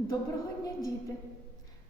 Доброго дня, діти!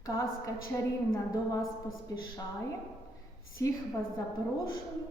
Казка чарівна до вас поспішає. Всіх вас запрошую.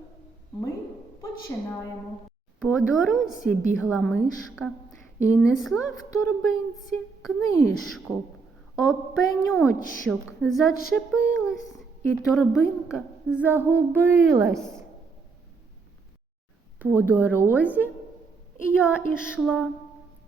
Ми починаємо. По дорозі бігла мишка і несла в торбинці книжку. Об пеньочок зачепилась, і торбинка загубилась. По дорозі я ішла,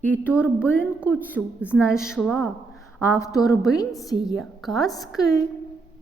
і торбинку цю знайшла, а в торбинці є казки,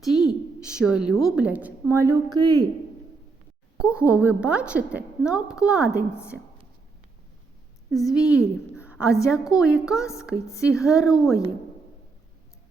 ті, що люблять малюки. Кого ви бачите на обкладинці? Звірів. А з якої казки ці герої?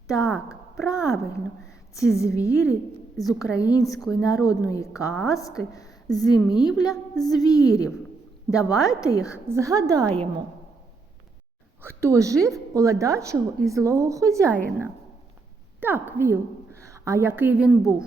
Так, правильно, ці звірі з української народної казки Зимівля звірів. Давайте їх згадаємо. Хто жив у ледачого і злого хозяїна? Так, віл. А який він був?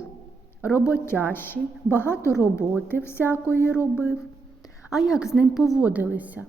Роботящий, багато роботи всякої робив. А як з ним поводилися?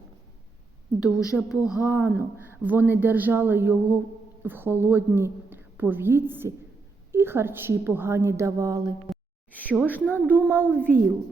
Дуже погано. Вони держали його в холодній повітці і харчі погані давали. Що ж надумав віл?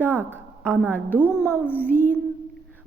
Так, а надумав він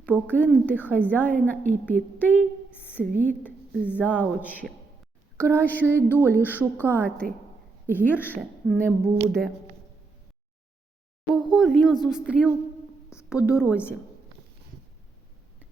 покинути хазяїна і піти світ за очі. Кращої долі шукати гірше не буде. Кого віл зустрів по дорозі?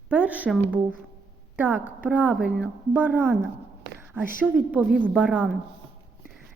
Першим був так, правильно, барана. А що відповів баран?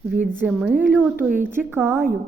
Від зими лютої тікаю,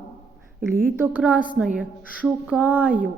літо красної шукаю.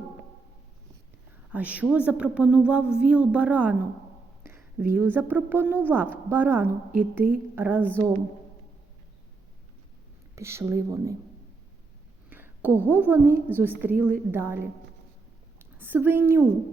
А що запропонував віл барану? Віл запропонував барану іти разом. Пішли вони. Кого вони зустріли далі? Свиню.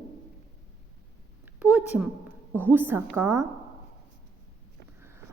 Потім гусака.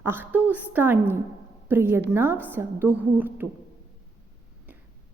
А хто останній приєднався до гурту?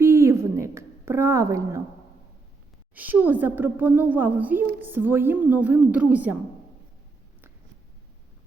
Півник, правильно. Що запропонував він своїм новим друзям?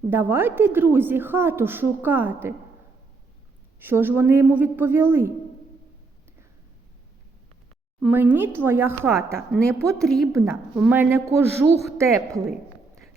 Давайте, друзі, хату шукати. Що ж вони йому відповіли? Мені твоя хата не потрібна, в мене кожух теплий,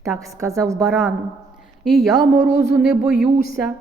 так сказав баран. І я морозу не боюся,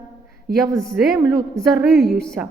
я в землю зариюся,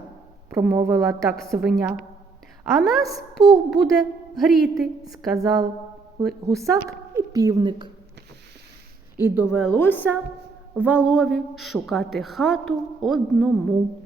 промовила так свиня. А нас пух буде гріти, сказав гусак і півник. І довелося валові шукати хату одному.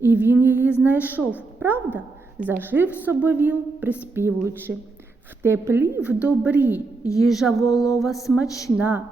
І він її знайшов, правда? Зажив собовіл, приспівуючи. В теплі, в добрі, їжа волова смачна,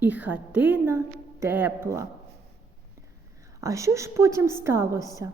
і хатина тепла. А що ж потім сталося?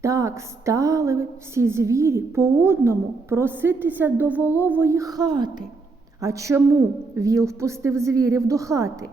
Так стали всі звірі по одному проситися до волової хати. А чому віл впустив звірів до хати?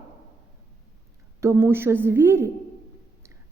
Тому що звірі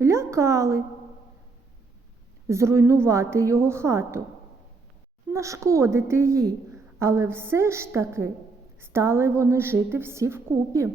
лякали зруйнувати його хату, нашкодити їй, але все ж таки стали вони жити всі вкупі.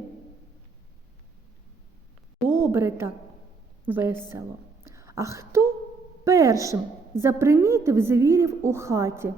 Добре так, весело. А хто першим запримітив звірів у хаті?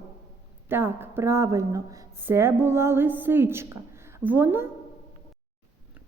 Так, правильно, це була лисичка. Вона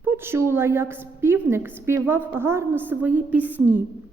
почула, як співник співав гарно свої пісні,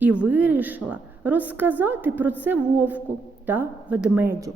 і вирішила розказати про це вовку та ведмедю.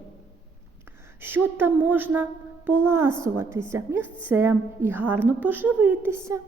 Що там можна поласуватися місцем і гарно поживитися?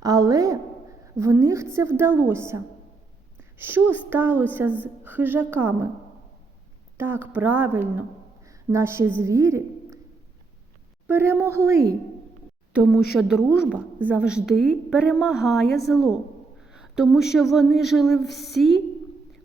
Але в них це вдалося. Що сталося з хижаками? Так, правильно, наші звірі перемогли, тому що дружба завжди перемагає зло, тому що вони жили всі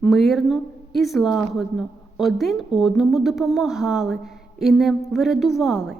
мирно і злагодно, один одному допомагали і не вирадували.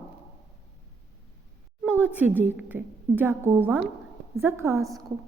Молодці дітки, дякую вам за казку.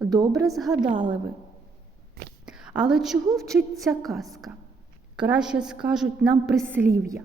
Добре згадали ви. Але чого вчить ця казка? краще скажуть нам прислів'я.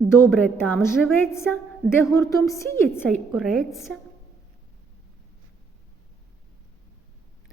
Добре там живеться, де гуртом сіється й ореться.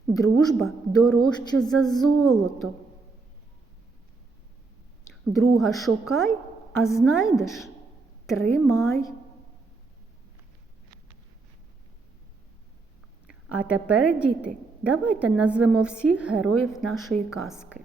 Дружба дорожче за золото. Друга шукай, а знайдеш тримай. А тепер, діти, давайте назвемо всіх героїв нашої казки: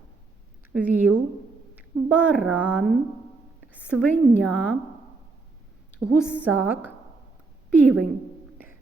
Віл, баран, свиня, гусак, півень.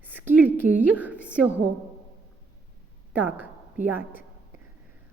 Скільки їх всього? Так, п'ять.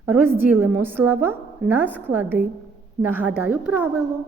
Розділимо слова на склади. Нагадаю правило.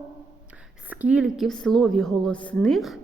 Скільки в слові голосних,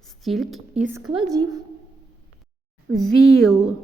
стільки і складів. Віл.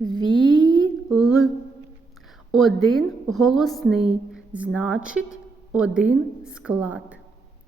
Віл. Один голосний, значить один склад.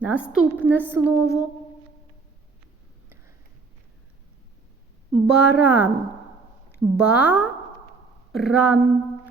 Наступне слово. Баран. Баран.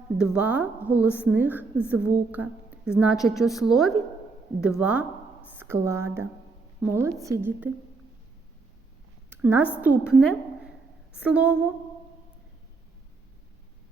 Два голосних звука. Значить, у слові два склада. Молодці діти. Наступне слово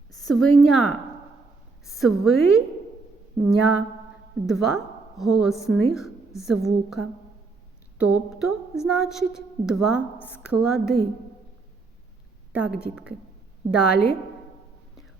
свиня. Свиня. Два голосних звука. Тобто, значить, два склади. Так, дітки. Далі.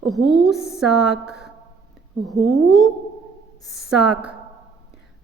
Гусак. Гусак.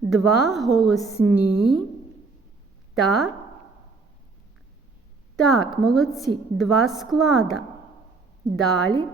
Два голосні та так, молодці, два склада. Далі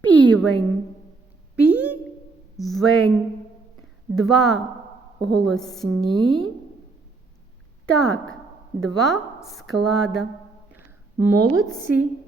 півень. Півень. Два голосні. Так, два склада. Молодці.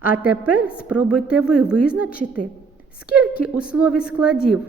А тепер спробуйте ви визначити, скільки у слові складів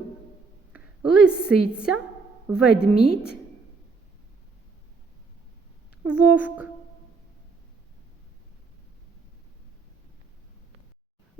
лисиця, ведмідь, вовк.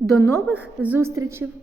До нових зустрічей!